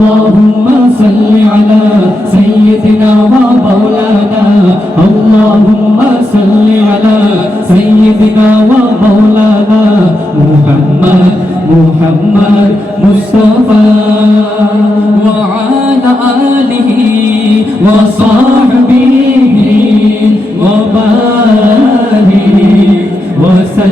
اللهم صل على سيدنا ومولانا. اللهم صل على سيدنا ومولانا محمد محمد.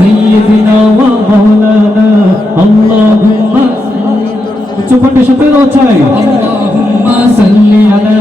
سيدنا ومولانا اللهم চোখের সাথে চাই اللهم صل على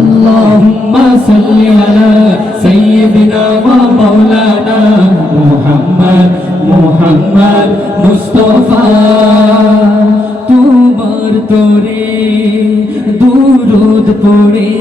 اللهم صل على سيدنا ومولانا محمد محمد مصطفى তোমার তোরে দুরুদ পড়ে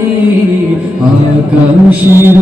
আকাশের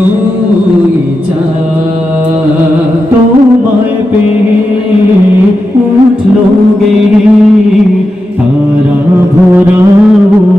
তারা ভরা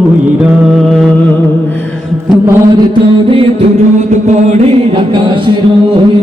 ওইরা তোমার তরে দুরুদ পড়ে আকাশ রয়ে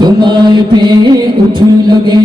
তোমার পেয়ে উঠল গে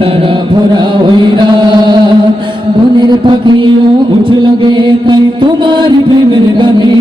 তারা ভরা ওইরা বনের পাখিও উঠল গে, তাই তোমার প্রেমের গানে।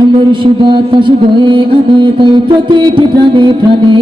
আলোর সুবাতাস বয়ে আনে, তাই প্রতিটি প্রাণে প্রাণে।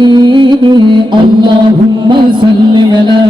আল্লাহুম্মা সাল্লি আলা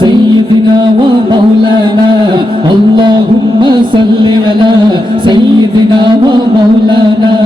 সাইয়্যিদিনা سيدنا ومولانا. اللهم صل على سيدنا ومولانا.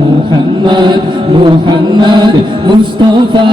محمد محمد مصطفى.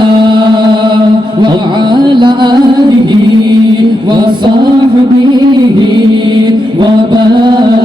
وعلى آله وصحبه وبارك.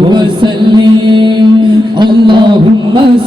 وسلم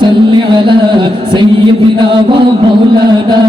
صل على سيدنا ومولانا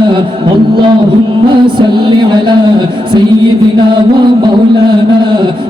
اللهم صل على سيدنا ومولانا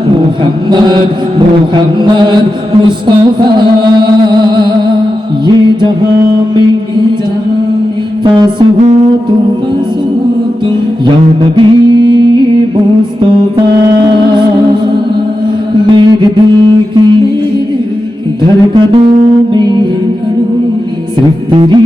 محمد محمد مصطفى یہ جہاں میں پاس ہو تم یا نبی مصطفیٰ میرے دل کی دھڑکنوں میں सिर्फ तेरी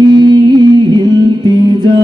इल्तिजा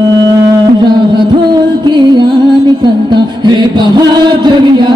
राह ढोल के आन कंता है बहादुरिया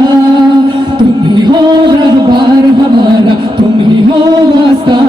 तुम ही हो रहबार हमारा तुम ही हो वास्ता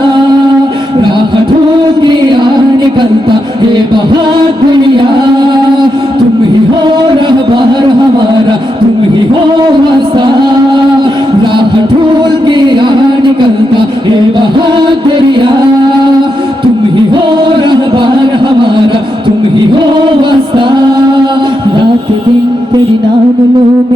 राह ढोल के आने करता है बहादुरिया तुम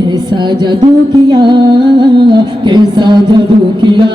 कैसा जादू किया कैसा जादू किया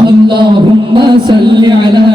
اللهم صل على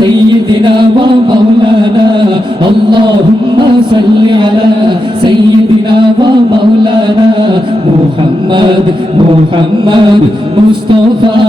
سيدنا ومولانا اللهم صل على سيدنا ومولانا محمد محمد مصطفى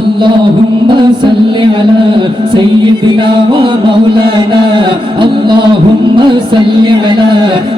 اللهم صل على سيدنا ومولانا اللهم صل على سيدنا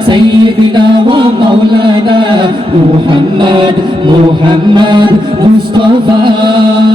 Muhammad, Muhammad Mustafa